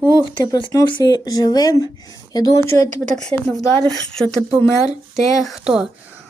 Фух, ти проснувся живим. Я думав, що я тебе так сильно вдарив, що ти помер. Ти хто?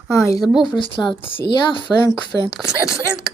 А, я забув представитися. Я Фенк, Фенк. Фенк, Фенк.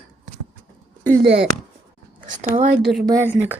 Ле. Вставай, дурбезник.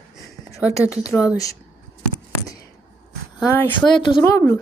Що ти тут робиш? Ай, що я тут роблю?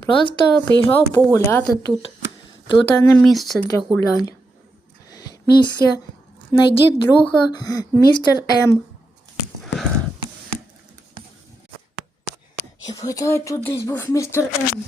Просто пішов погуляти тут. Тут не місце для гулянь. Місія. Найдіть друга містер М. Я пам'ятаю, тут десь був містер М.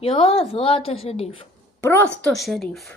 Його звати шериф. Просто шериф.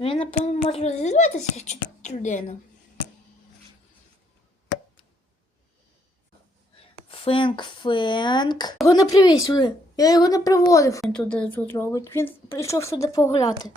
Він, напевно, може розізватися чи людина. Фенк, Фенк. Його не привіз. Я його не приводив. Він туди тут робить. Він прийшов сюди погуляти.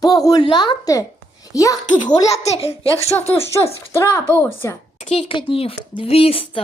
Погуляти? Як тут гуляти, якщо тут щось трапилося? Скільки днів? 200.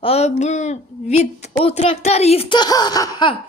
А, б, від у тракториста.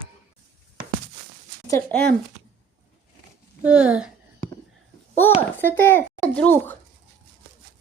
Містер М. Е. О, це ти, друг.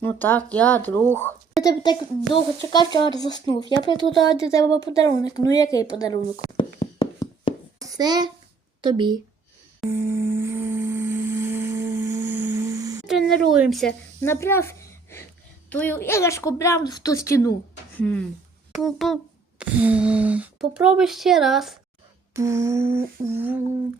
Ну так, я друг. Я тебе так довго чекав, що аж заснув. Я приготувала для тебе подарунок. Ну який подарунок? Це тобі. Тренуємося. Направ твою іграшку прямо в ту стіну. Попробуй ще раз.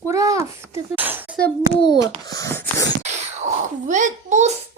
Ура! Ти забув. Відпустив!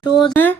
Що це?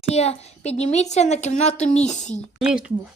Це підніміться на кімнату місії. Ліфт був.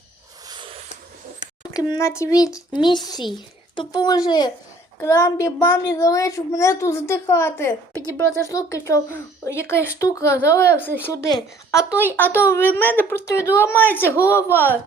В кімнаті від місії. Допоможи. Крамбі бамбі залишив мене тут здихати. Підібрати штуки, що якась штука залився сюди. А той, а то від мене просто відламається голова.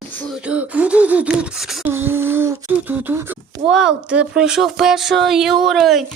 Вау, ти пройшов перший уровень.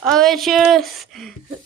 Але через,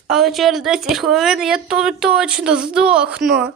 але через 10 хвилин я то точно здохну.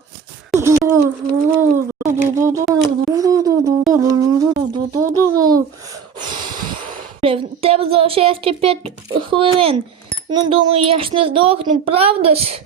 Тебе ще 5 хвилин. Ну, думаю, я ж не здохну, правда ж?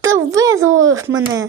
Та визволив мене.